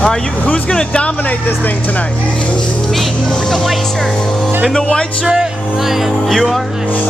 Are you, who's gonna dominate this thing tonight? Me, with the white shirt. In the white shirt? I am. You are?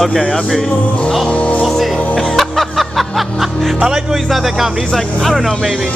Okay, I'll be. Oh, we'll see. I like when he's not that confident. He's like, I don't know, maybe.